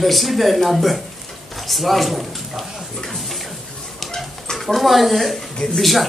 beside na B, s razlogom. Prva je bižat.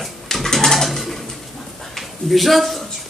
Bižat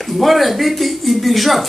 more biti i bižat.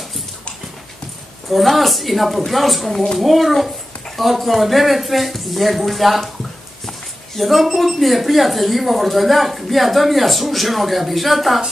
Ko nas i na Poklanskom moru, oko Neretve je gulja. Jedan put mi je prijatelj Ivo Vrdoljak bija donija sušenog bižata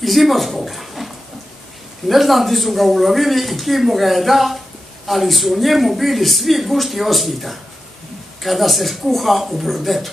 iz Imorskog. Ne znam gdje su ga ulovili i kim mu ga je da, ali su u njemu bili svi gušti osvita kada se skuha u brodetu.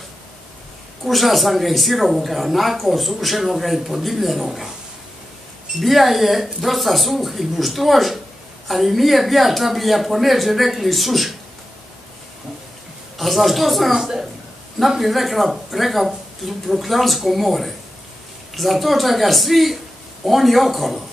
Kuša sam ga i sirovoga, nako, sušenoga i podivljenoga. Bija je dosta suh i guštož, ali nije bija, da bi japoneže rekli suš. A zašto sam naprijed rekla, rekao Proklansko more? Zato što ga svi oni okolo,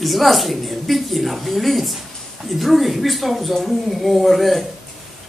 iz rasline, bitina, bilica i drugih mistov za um more,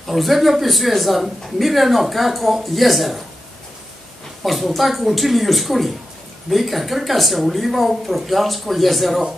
a u zemljopisu je zamireno kako jezero. Pa smo tako učili i u skuli. Vika Krka se uliva u Prokljansko jezero,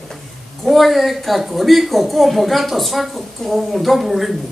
koje, kako niko, ko bogato svako ovu dobru ribu.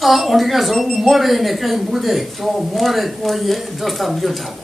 A oni ga zovu more i neka im bude to more koje je dosta bio tamo.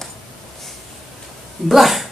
Blah.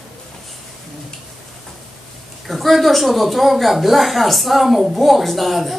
Kako je došlo do toga, blaha samo Bog znade.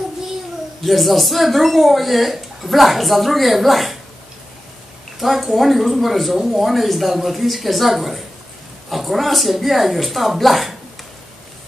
Jer za sve drugo je vlah, za druge je vlah. Tako oni uzmore zovu one iz Dalmatinske Zagore. Ako nas je bija još ta blah,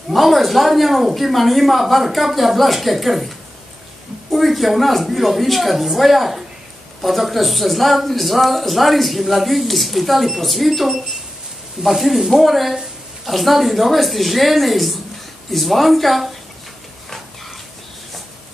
malo je zlarnjeno u kima nima bar kaplja blaške krvi. Uvijek je u nas bilo viška divojak, pa dok su se zlarinski mladići skvitali po svitu, batili more, a znali dovesti žene iz, iz vanka,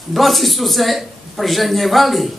blaci su se prženjevali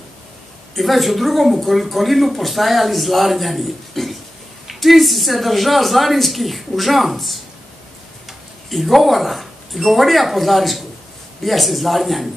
i već u drugom kolinu postajali zlarnjani. Ti si se držao zlarinskih užanc i govora, i govorija po zlarinsku, bija se zlarnjani.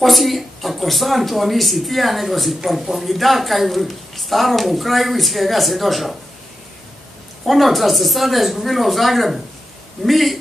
Osim ako sam to nisi tija, nego si porpovidaka i u starom kraju iz svega se došao. Ono što se sada izgubilo u Zagrebu, mi,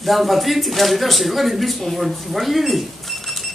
dalmatinci, kad bi došli gori, mi smo voljili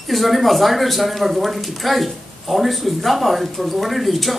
iz onima Zagrebčanima govoriti kaj, a oni su iz nama progovorili i čo.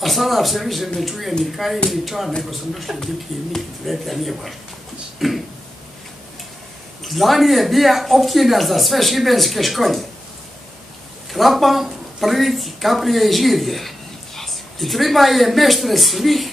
A sada se više ne čuje ni kaj, ni čo, nego sam došli biti i niki treti, nije važno. Zlani je bija općina za sve šibenske školje. Krapa, Prvić, Kaprije i Žirje. I treba je meštre svih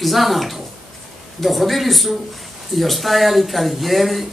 zanato. Dohodili su i ostajali karijeri,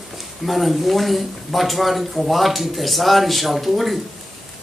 mananguni, bačvari, kovači, tesari, šalturi,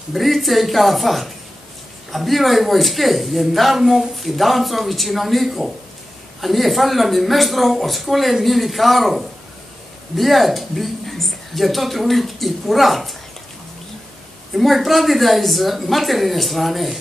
brice i kalafati. A bilo je vojske, jendarmov i dancov i činovnikov. A nije falilo ni meštro od skole, ni vikarov. Bija je to uvijek i kurat. I moj pradida iz materine strane,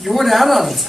Jure Aralica,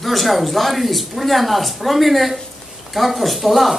došao u Zlari iz Puljana s promine kako stolar.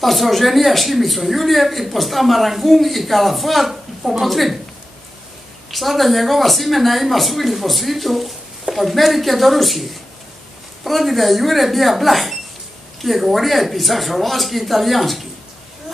Pa se oženija Šimicom Julijev i postao Marangum i Kalafat po potrebi. Sada njegova simena ima svojni po svitu od Amerike do Rusije. Pradi da je Jure bija Blah, ki je govorio i pisao hrvatski i italijanski.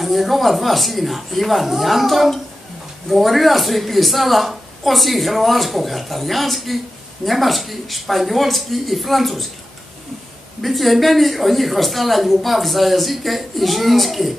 A njegova dva sina, Ivan i Anton, govorila su i pisala osim hrvatskog italijanski, njemački, španjolski i francuski. Biti je meni od njih ostala ljubav za jezike i žinske.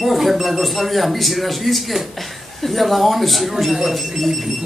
Bog je blagoslovija, misli na žinske, jer na one si ruži od ljubi.